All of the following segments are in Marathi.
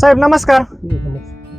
साहेब नमस्कार.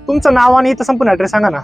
तुमचं नाव आणि इथं संपूर्ण ऍड्रेस सांगा ना.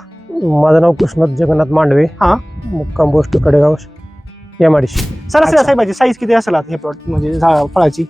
माझं नाव कृष्णात जगन्नाथ मांडवे. हा. मुक्काम पोस्ट कडेगाव एमआयडीसी सरासरी. साहेबाची साईज किती असेल आता हे प्लॉट म्हणजे झा- फळाची?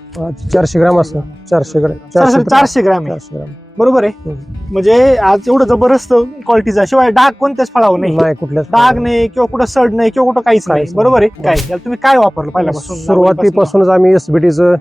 चारशे ग्राम असं. चारशे ग्राम. सरासरी चारशे ग्रॅम आहे. चारशे ग्राम. बरोबर आहे. म्हणजे आज एवढं जबरदस्त क्वालिटीचा शिवाय डाग कोणत्याच फळावर नाही. नाही कुठल्याच डाग नाही किंवा कुठं सड नाही किंवा कुठं काहीच नाही. काहीच. बरोबर आहे. काय? याला तुम्ही काय वापरलं पहिल्यापासून सुरुवातीपासूनच आम्ही एसबीटीचं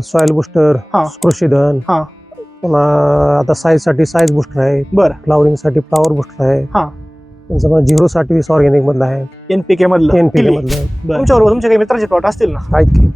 सॉइल बुस्टर हा. कृषीधन हा. पुन्हा आता साईजसाठी साईज बुस्टर आहे. बरं. फ्लावरिंगसाठी फ्लावर बुस्टर आहे. हा. त्यांचं झिरो साठी ऑर्गॅनिक मधलं आहे. एनपीके मधलं. एनपीके. मधलं. बरं. तुमच्याबरोबर तुमच्या काही मित्राचे प्लॉट असतील ना? आहेत की.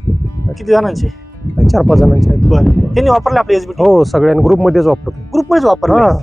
किती जणांचे? काही चार पाच जणांचे आहेत. बरं. त्यांनी वापरले आपले एसबीटी हो सगळ्यांनी ग्रुप मध्येच वापरतो ग्रुपमध्येच वापरले? हा.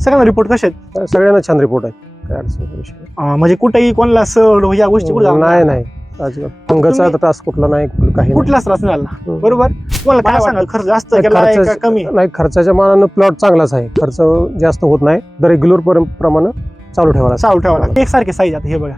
सगळ्यांना रिपोर्ट कसे आहेत? सगळ्यांना छान रिपोर्ट आहे काय अडचण नाही विषय नाही. अं, म्हणजे कुठेही कोणाला सड या गोष्टी कुठे नाही. नाही. अजिबात अंगाचा तुम्ही- त्रास कुठला नाही कुठलं काही नाही. कुठलाच त्रास नाही आला हम्म. बरोबर? तुम्हाला काय सांगाल? खर्च जास्त नाही, केला आहे का खर्च- कमी? नाही खर्चाच्या मानानं प्लॉट चांगलाच आहे. खर्च जास्त होत नाही. तर रेग्युलर प्रमाणे चालू ठेवायला साव ठेवा लागतं. एकसारखे साईज आता हे बघा.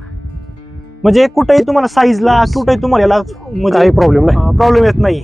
म्हणजे कुठेही तुम्हाला साईजला कुठेही तुम्हाला याला काही म्हणजे प्रॉब्लेम नाही प्रॉब्लेम येत नाही.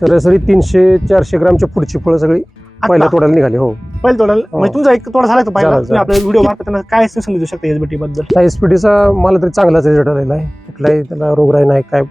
सरासरी तीनशे चारशे ग्रामच्या पुढची फळं सगळी पहिल्या आता तोड्याला निघाली हो. पहिले थोडा म्हणजे तुमचा एक थोडा झाला तो पहिला? झाला, तुम्ही झाला. आपल्या व्हिडिओ मार्फत त्यांना काय संदेश देऊ शकता एसबीटी बद्दल? त्या एसपीटीचा मला तरी चांगलाच रिझल्ट आलेला आहे. कुठलाही त्याला रोगराई नाही काय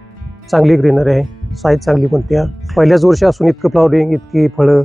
चांगली ग्रीनरी आहे साईज चांगली कोणत्या पहिल्याच वर्षी असून इतकं फ्लॉवरिंग इतकी फळं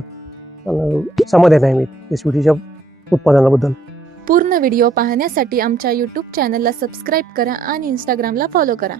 समाधान आहे मी एसपीटीच्या उत्पादनाबद्दल. पूर्ण व्हिडिओ पाहण्यासाठी आमच्या यूट्यूब चॅनलला सबस्क्राईब करा आणि इंस्टाग्रामला फॉलो करा.